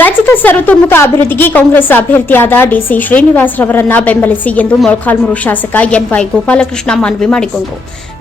ರಾಜ್ಯದ ಸರ್ವತೋಮುಖ ಅಭಿವೃದ್ಧಿಗೆ ಕಾಂಗ್ರೆಸ್ ಅಭ್ಯರ್ಥಿಯಾದ ಡಿಸಿ ಶ್ರೀನಿವಾಸ್ ರವರನ್ನ ಬೆಂಬಲಿಸಿ ಎಂದು ಮೊಳಕಾಲ್ಮೂರು ಶಾಸಕ ಎನ್ವೈ ಗೋಪಾಲಕೃಷ್ಣ ಮನವಿ ಮಾಡಿಕೊಂಡರು.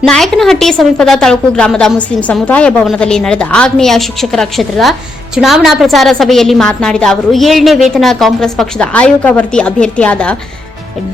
ನಾಯಕನಹಟ್ಟಿ ಸಮೀಪದ ತಳಕು ಗ್ರಾಮದ ಮುಸ್ಲಿಂ ಸಮುದಾಯ ಭವನದಲ್ಲಿ ನಡೆದ ಆಗ್ನೇಯ ಶಿಕ್ಷಕರ ಕ್ಷೇತ್ರದ ಚುನಾವಣಾ ಪ್ರಚಾರ ಸಭೆಯಲ್ಲಿ ಮಾತನಾಡಿದ ಅವರು, ಏಳನೇ ವೇತನ ಕಾಂಗ್ರೆಸ್ ಪಕ್ಷದ ಆಯೋಗ ವರದಿ ಅಭ್ಯರ್ಥಿಯಾದ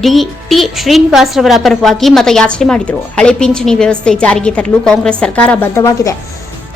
ಡಿಟಿ ಶ್ರೀನಿವಾಸ್ ರವರ ಪರವಾಗಿ ಮತಯಾಚನೆ ಮಾಡಿದರು. ಹಳೆ ಪಿಂಚಣಿ ವ್ಯವಸ್ಥೆ ಜಾರಿಗೆ ತರಲು ಕಾಂಗ್ರೆಸ್ ಸರ್ಕಾರ ಬದ್ಧವಾಗಿದೆ.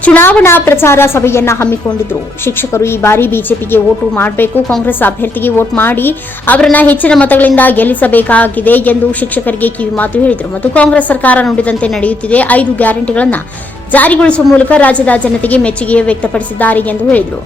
ಚುನಾವಣಾ ಪ್ರಚಾರ ಸಭೆಯನ್ನ ಹಮ್ಮಿಕೊಂಡಿದ್ರು. ಶಿಕ್ಷಕರು ಈ ಬಾರಿ ಬಿಜೆಪಿಗೆ ಓಟು ಮಾಡಬೇಕು, ಕಾಂಗ್ರೆಸ್ ಅಭ್ಯರ್ಥಿಗೆ ವೋಟ್ ಮಾಡಿ ಅವರನ್ನ ಹೆಚ್ಚಿನ ಮತಗಳಿಂದ ಗೆಲ್ಲಿಸಬೇಕಾಗಿದೆ ಎಂದು ಶಿಕ್ಷಕರಿಗೆ ಕಿವಿಮಾತು ಹೇಳಿದರು. ಮತ್ತು ಕಾಂಗ್ರೆಸ್ ಸರ್ಕಾರ ನುಡಿದಂತೆ ನಡೆಯುತ್ತಿದೆ. ಐದು ಗ್ಯಾರಂಟಿಗಳನ್ನ ಜಾರಿಗೊಳಿಸುವ ಮೂಲಕ ರಾಜ್ಯದ ಜನತೆಗೆ ಮೆಚ್ಚುಗೆ ವ್ಯಕ್ತಪಡಿಸಿದ್ದಾರೆ ಎಂದು ಹೇಳಿದರು.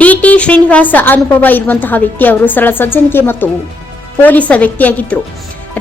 ಡಿಟಿ ಶ್ರೀನಿವಾಸ ಅನುಭವ ಇರುವಂತಹ ವ್ಯಕ್ತಿ ಅವರು ಸರಳ ಸಜ್ಜನಿಕೆ ಮತ್ತು ಪೊಲೀಸ ವ್ಯಕ್ತಿಯಾಗಿದ್ದರು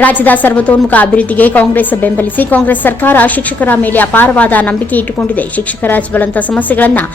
ರಾಜ್ಯದ ಸರ್ವತೋನ್ಮುಖ ಅಭಿವೃದ್ಧಿಗೆ ಕಾಂಗ್ರೆಸ್ ಬೆಂಬಲಿಸಿ ಕಾಂಗ್ರೆಸ್ ಸರ್ಕಾರ ಶಿಕ್ಷಕರ ಮೇಲೆ ಅಪಾರವಾದ ನಂಬಿಕೆ ಇಟ್ಟುಕೊಂಡಿದೆ. ಶಿಕ್ಷಕರ ಜ್ವಲಂತ ಸಮಸ್ಯೆಗಳನ್ನು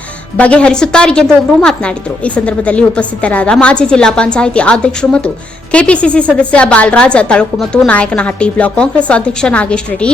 ಬಗೆಹರಿಸುತ್ತಾರೆ ಎಂದು ಅವರು ಮಾತನಾಡಿದರು. ಈ ಸಂದರ್ಭದಲ್ಲಿ ಉಪಸ್ಥಿತರಾದ ಮಾಜಿ ಜಿಲ್ಲಾ ಪಂಚಾಯಿತಿ ಅಧ್ಯಕ್ಷರು ಮತ್ತು ಕೆಪಿಸಿಸಿ ಸದಸ್ಯ ಬಾಲರಾಜ ತಳಕು ಮತ್ತು ನಾಯಕನಹಟ್ಟಿ ಬ್ಲಾಕ್ ಕಾಂಗ್ರೆಸ್ ಅಧ್ಯಕ್ಷ ನಾಗೇಶ್ ರೆಡ್ಡಿ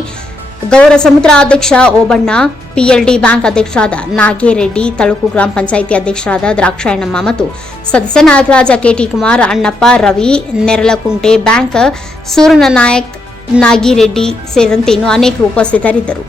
ಗೌರ ಸಮುದ್ರ ಅಧ್ಯಕ್ಷ ಓಬಣ್ಣ, ಪಿಎಲ್ಡಿ ಬ್ಯಾಂಕ್ ಅಧ್ಯಕ್ಷರಾದ ನಾಗೇರೆಡ್ಡಿ ತಾಲೂಕು ಗ್ರಾಮ ಪಂಚಾಯಿತಿ ಅಧ್ಯಕ್ಷರಾದ ದ್ರಾಕ್ಷಾಯಣಮ್ಮ ಮತ್ತು ಸದಸ್ಯ ನಾಗರಾಜ ಕೆಟಿ ಕುಮಾರ್ ಅಣ್ಣಪ್ಪ, ರವಿ ನೆರಳಕುಂಟೆ ಬ್ಯಾಂಕ್ ಸೂರನ ನಾಯಕ್ ನಾಗಿರೆಡ್ಡಿ ಸೇರಿದಂತೆ ಇನ್ನು ಅನೇಕರು ಉಪಸ್ಥಿತರಿದ್ದರು.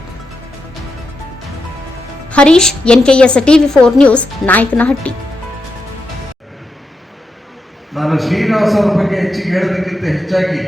Harish, NKS TV four news, Nayakanahatti. ನಾನು ಶ್ರೀನಿವಾಸ ಬಗ್ಗೆ ಹೆಚ್ಚಿಗೆ ಹೇಳೋದಕ್ಕಿಂತ ಹೆಚ್ಚಾಗಿ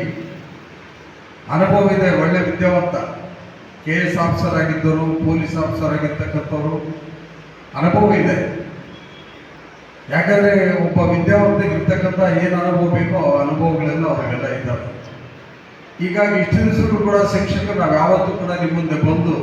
ಅನುಭವ ಇದೆ, ಒಳ್ಳೆ ವಿದ್ಯಾವಂತ. ಕೆ ಎಸ್ ಆಫೀಸರ್ ಆಗಿದ್ದರು ಪೊಲೀಸ್ ಆಫೀಸರ್ ಆಗಿರ್ತಕ್ಕಂಥವರು ಅನುಭವ ಇದೆ. ಯಾಕಂದ್ರೆ ಒಬ್ಬ ವಿದ್ಯಾವಂತಿಗೆ ಇರ್ತಕ್ಕಂಥ ಏನು ಅನುಭವ ಬೇಕೋ ಆ ಅನುಭವಗಳೆಲ್ಲ ಅವರಿಗೆಲ್ಲ ಇದ್ದಾವೆ. ಹೀಗಾಗಿ ಇಷ್ಟು ದಿವಸಗಳು ಕೂಡ ಶಿಕ್ಷಕರು ನಾವು ಯಾವತ್ತೂ ಕೂಡ ನಿಮ್ಮ ಮುಂದೆ ಬಂದು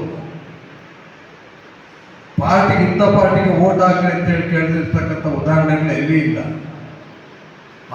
ಪಾರ್ಟಿಗೆ ಇಂಥ ಪಾರ್ಟಿಗೆ ಓಟ್ ಹಾಕಲಿ ಅಂತ ಹೇಳಿ ಕೇಳಿದಿರ್ತಕ್ಕಂಥ ಉದಾಹರಣೆಗಳು ಎಲ್ಲಿ ಇಲ್ಲ.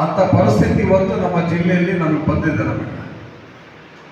ಅಂಥ ಪರಿಸ್ಥಿತಿ ಇವತ್ತು ನಮ್ಮ ಜಿಲ್ಲೆಯಲ್ಲಿ ನಮಗೆ ಬಂದಿದೆ ನಮಗೆ.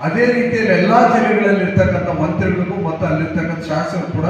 ಅದೇ ರೀತಿಯಲ್ಲಿ ಎಲ್ಲ ಜಿಲ್ಲೆಗಳಲ್ಲಿ ಇರ್ತಕ್ಕಂಥ ಮಂತ್ರಿಗಳಿಗೂ ಮತ್ತು ಅಲ್ಲಿರ್ತಕ್ಕಂಥ ಶಾಸಕರು ಕೂಡ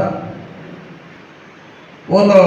ಒಂದು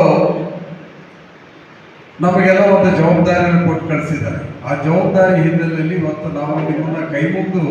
ನಮಗೆಲ್ಲ ಒಂದು ಜವಾಬ್ದಾರಿಯನ್ನು ಕೊಟ್ಟು ಕಳಿಸಿದ್ದಾರೆ. ಆ ಜವಾಬ್ದಾರಿ ಹಿನ್ನೆಲೆಯಲ್ಲಿ ಮತ್ತು ನಾವು ನಿಮ್ಮನ್ನ ಕೈ ಮುಗಿದು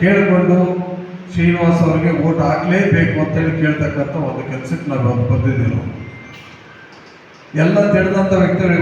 ಕೇಳಿಕೊಂಡು ಶ್ರೀನಿವಾಸ್ ಅವರಿಗೆ ಓಟ್ ಹಾಕಲೇಬೇಕು ಅಂತೇಳಿ ಕೇಳ್ತಕ್ಕಂಥ ಒಂದು ಕೆಲಸಕ್ಕೆ ನಾವು ಬಂದಿದ್ದೀವಿ. ಎಲ್ಲ ತಿಳಿದಂಥ ವ್ಯಕ್ತಿಗಳು